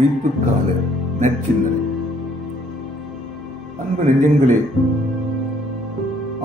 உயிர்ப்புக்கால நற்சிந்தனை அன்பு நெஞ்சங்களே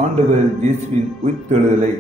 ஆண்டவர் இயேசுவின் உயிர்த்தெழுதலை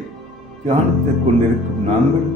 தியானித்துக் கொண்டிருக்கும் நாங்கள்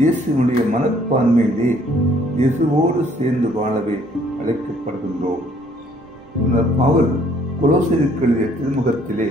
இயேசுனுடைய மனப்பான்மையிலே இயேசுவோடு சேர்ந்து வாழவே அழைக்கப்படுகின்றோம். பின்னர் பவுல் குலோசிற்கு திருமுகத்திலே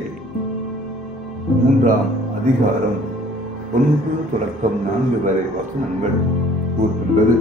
மூன்றாம் அதிகாரம் ஒன்று தொடக்கம் நான்கு வரை வசனங்கள் கூறுகின்றது.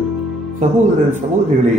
சகோதரர் சகோதரிகளே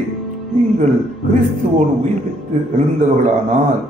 நீங்கள் கிறிஸ்துவோடு உயிர் பெற்று எழுந்தவர்களானால்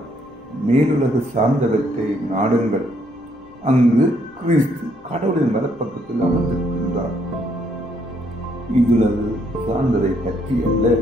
மேலுலகு சார்ந்தவற்றை நாடுங்கள். அங்கு கிறிஸ்து கடவுளின் வலப்பக்கத்தில் அமர்ந்திருக்கின்றார். இவ்வுலகு சார்ந்ததை பற்றி அல்ல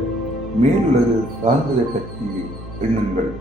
மேலுலகு சார்ந்ததை பற்றி எண்ணுங்கள்.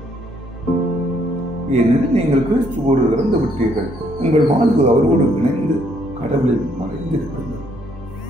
ஏனெனில் நீங்கள் கிறிஸ்துவோடு இறந்து விட்டீர்கள் உங்கள் வாழ்வு அவரோடு இணைந்து கடவுளில் மறைந்திருக்கிறது.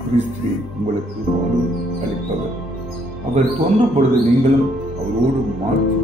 கிறிஸ்துவே உங்களுக்கு வாழ்வு அளிப்பவர். அவர் தோன்றும் பொழுது நீங்களும் அவரோடு மாற்றி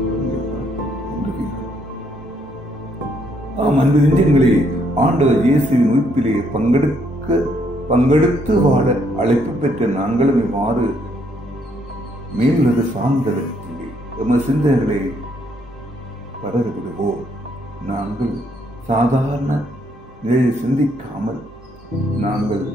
ஆம் அன்பு நெஞ்சங்களே ஆண்டவர் இயேசுவின் உயிர்ப்பிலே பங்கெடுக்க பங்கெடுத்து வாழ அழைப்பு பெற்ற நாங்களும் இவ்வாறு மேலுள்ளது சார்ந்தவர்களே எமது சிந்தனைகளை பரவிடுவோம் நாங்கள் சாதாரண நிலையை சிந்திக்காமல் நாங்கள்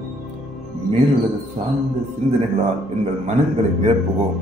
மேலுள்ளது சார்ந்த சிந்தனைகளால் எங்கள் மனங்களை நிரப்புவோம்.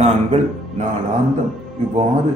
நாங்கள் நாளாந்தம் இவ்வாறு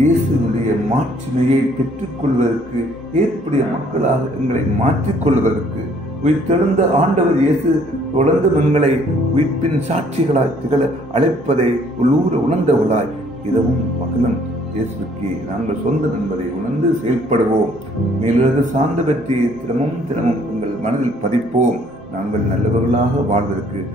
இயேசுனுடைய மாற்றினையை பெற்றுக்கொள்வதற்கு ஏற்புடைய மக்களாக எங்களை மாற்றிக்கொள்வதற்கு உயிர்த்தெழுந்த ஆண்டவர் இயேசு தொடர்ந்து எங்களை உயிர்ப்பின் சாட்சிகளாய் திகழ அழைப்பதை உள்ளூர உணர்ந்தவளாய் இதவும் பகலும். இயேசுக்கு நாங்கள் சொந்தம் என்பதை உணர்ந்து செயல்படுவோம். மேலிருந்து சார்ந்த பற்றி தினமும் தினமும் உங்கள் மனதில் பதிப்போம். நாங்கள் நல்லவர்களாக வாழ்வதற்கு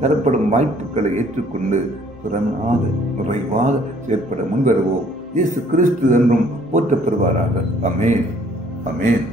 தரப்படும் வாய்ப்புகளை ஏற்றுக்கொண்டு திறனாக நிறைவாக செயற்பட முன்வருவோம். இயேசு கிறிஸ்து என்றும் போற்றப்படுவாராக. அமேன் அமேன்